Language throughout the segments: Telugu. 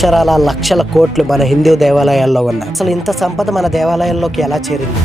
అక్షరాల లక్షల కోట్లు మన హిందూ దేవాలయాల్లో ఉన్నాయి. అసలు ఇంత సంపద మన దేవాలయాల్లోకి ఎలా చేరింది?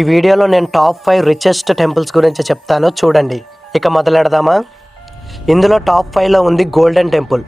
ఈ వీడియోలో నేను టాప్ ఫైవ్ రిచెస్ట్ టెంపుల్స్ గురించి చెప్తాను చూడండి. ఇక మొదలెడదామా? ఇందులో టాప్ ఫైవ్లో ఉంది గోల్డెన్ టెంపుల్.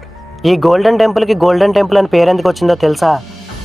ఈ గోల్డెన్ టెంపుల్కి గోల్డెన్ టెంపుల్ అని పేరు ఎందుకు వచ్చిందో తెలుసా?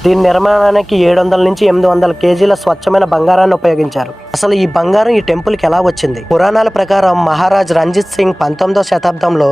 దీని నిర్మాణానికి ఏడు వందల నుంచి ఎనిమిది వందల కేజీల స్వచ్ఛమైన బంగారాన్ని ఉపయోగించారు. అసలు ఈ బంగారం ఈ టెంపుల్కి ఎలా వచ్చింది? పురాణాల ప్రకారం మహారాజ్ రంజిత్ సింగ్ పంతొమ్మిదో శతాబ్దంలో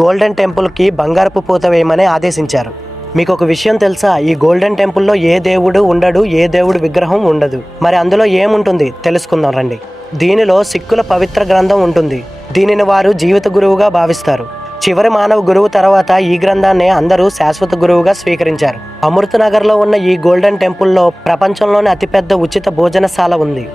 గోల్డెన్ టెంపుల్కి బంగారపు పూత వేయమని ఆదేశించారు. మీకు ఒక విషయం తెలుసా? ఈ గోల్డెన్ టెంపుల్లో ఏ దేవుడు ఉండడు ఏ దేవుడు విగ్రహం ఉండదు. మరి అందులో ఏముంటుంది? తెలుసుకుందాం రండి. దీనిలో సిక్కుల పవిత్ర గ్రంథం ఉంటుంది. దీనిని వారు జీవిత గురువుగా భావిస్తారు. చివరి మానవ గురువు తర్వాత ఈ గ్రంథాన్ని అందరూ శాశ్వత గురువుగా స్వీకరించారు. అమృతనగర్లో ఉన్న ఈ గోల్డెన్ టెంపుల్లో ప్రపంచంలోనే అతిపెద్ద ఉచిత భోజనశాల ఉంది.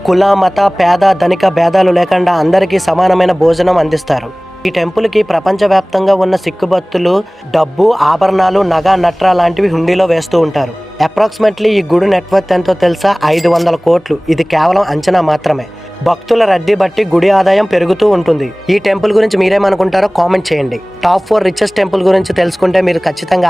కుల మత పేద ధనిక భేదాలు లేకుండా అందరికీ సమానమైన భోజనం అందిస్తారు. ఈ టెంపుల్కి ప్రపంచవ్యాప్తంగా ఉన్న సిక్కు భక్తులు డబ్బు ఆభరణాలు నగ నట్ర లాంటివి హుండీలో వేస్తూ ఉంటారు. అప్రాక్సిమేట్లీ ఈ గుడి నెట్వర్క్ ఎంతో తెలుసా? ఐదు వందల కోట్లు. ఇది కేవలం అంచనా మాత్రమే. భక్తుల రద్దీ బట్టి గుడి ఆదాయం పెరుగుతూ ఉంటుంది. ఈ టెంపుల్ గురించి మీరేమనుకుంటారో కామెంట్ చేయండి. టాప్ ఫోర్ రిచెస్ట్ టెంపుల్ గురించి తెలుసుకుంటే మీరు ఖచ్చితంగా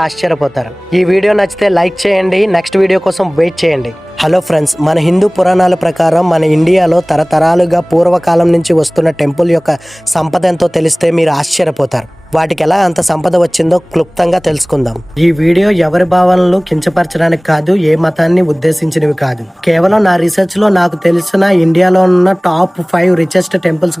ఆశ్చర్యపోతారు. ఈ వీడియో నచ్చితే లైక్ చేయండి. నెక్స్ట్ వీడియో కోసం వెయిట్ చేయండి. హలో ఫ్రెండ్స్ మన హిందూ పురాణాల ప్రకారం మన ఇండియాలో తరతరాలుగా పూర్వకాలం నుంచి వస్తున్న టెంపుల్ యొక్క సంపద ఎంతో తెలిస్తే మీరు ఆశ్చర్యపోతారు. వాటికి ఎలా అంత సంపద వచ్చిందో క్లుప్తంగా తెలుసుకుందాం. ఈ వీడియో ఎవరి భావనలు కించపరచడానికి కాదు ఏ మతాన్ని ఉద్దేశించినవి కాదు. కేవలం నా రీసెర్చ్లో నాకు తెలిసిన ఇండియాలో ఉన్న టాప్ ఫైవ్ రిచెస్ట్ టెంపుల్స్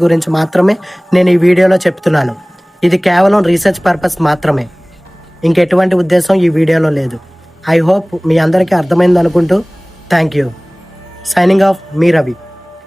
గురించి మాత్రమే నేను ఈ వీడియోలో చెప్తున్నాను. ఇది కేవలం రీసెర్చ్ పర్పస్ మాత్రమే. ఇంకెటువంటి ఉద్దేశం ఈ వీడియోలో లేదు. ఐ హోప్ మీ అందరికీ అర్థమైంది అనుకుంటూ థ్యాంక్ యూ. సైనింగ్ ఆఫ్ మీ రవి.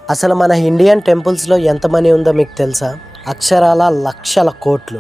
అసలు మన ఇండియన్ టెంపుల్స్లో ఎంత మనీ ఉందో మీకు తెలుసా? అక్షరాల లక్షల కోట్లు.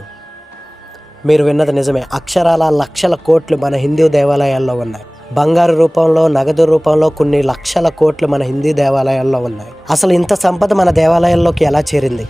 మీరు విన్నది నిజమే అక్షరాల లక్షల కోట్లు మన హిందూ దేవాలయాల్లో ఉన్నాయి. బంగారు రూపంలో నగదు రూపంలో కొన్ని లక్షల కోట్లు మన హిందీ దేవాలయాల్లో ఉన్నాయి. అసలు ఇంత సంపద మన దేవాలయాల్లోకి ఎలా చేరింది?